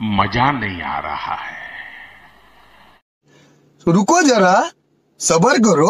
मज़ा नहीं आ रहा है। तो रुको जरा सबर करो।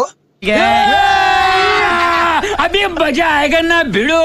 अभी मज़ा आएगा ना भिड़ो।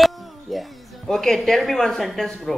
Okay tell me one sentence bro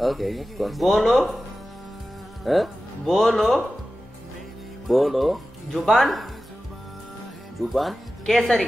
okay बोलो। है? बोलो। बोलो। ज़ुबान। ज़ुबान? केसरी।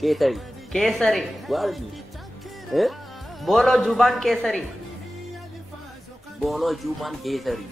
केसरी। केसरी। बोलो ज़ुबान केसरी। Bolo जुमन केसरी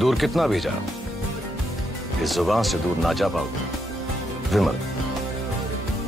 दूर कितना भी जा इस ज़ुबान से दूर ना जा पाओगे। विमल,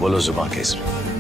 बोलो ज़ुबान केसरी